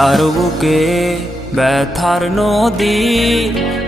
কারও বুকে ব্যথার নদী,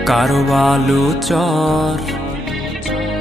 কারও বালু চর।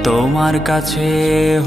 তোমার কাছে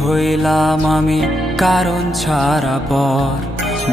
হইলাম আমি কারণ ছাড়া পর।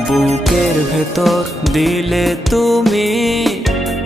বুকের ভেতর দিলে তুমি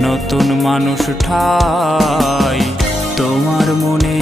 নতুন মানুষ ঠাই। তোমার মনে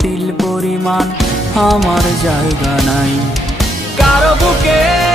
তিল পরিমাণ আমার জায়গা নাই। কারও বুকে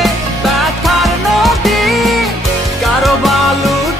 বালু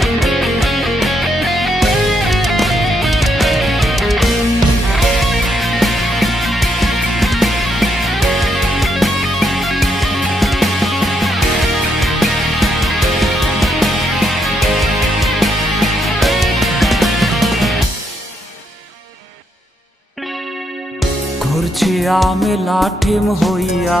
ঘুরছি আমি লাঠিম হইয়া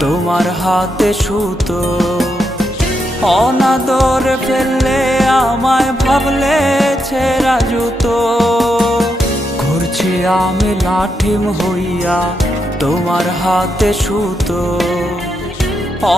তোমার হাতে সুতো। অনাদরে ফেললে আমায় ভাবলে ছেঁড়া জুতো। ঘুরছি আমি লাঠিম হইয়া তোমার হাতে সুতো।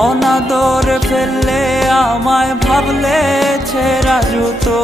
অনাদরে ফেললে আমায় ভাবলে ছেঁড়া জুতো।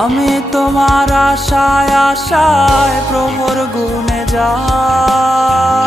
আমি তোমার আশায় আশায় প্রহর গুণে যাই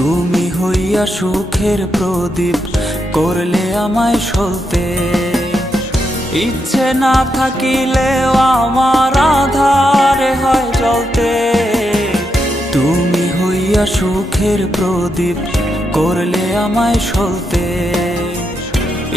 তুমি হইয়া সুখের প্রদীপ করলে আমায় সলতে ইচ্ছে না থাকিলেও আমার আধারে হয় জ্বলতে। তুমি হইয়া সুখের প্রদীপ করলে আমায় সলতে।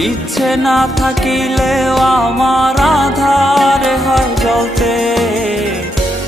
ইচ্ছে না থাকিলেও আমার আধারে হয় জ্বলতে।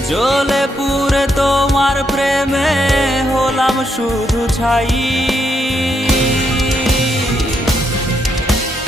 জ্বলে পুরে তোমার প্রেমে হলাম শুধু ছাই।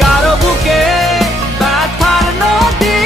কারও বুকে ব্যথার নদী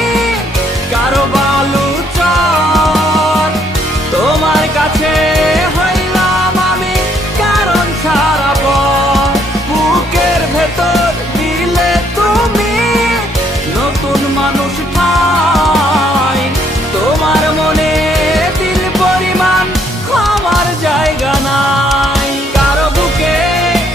কারও বালু চর। তোমার কাছে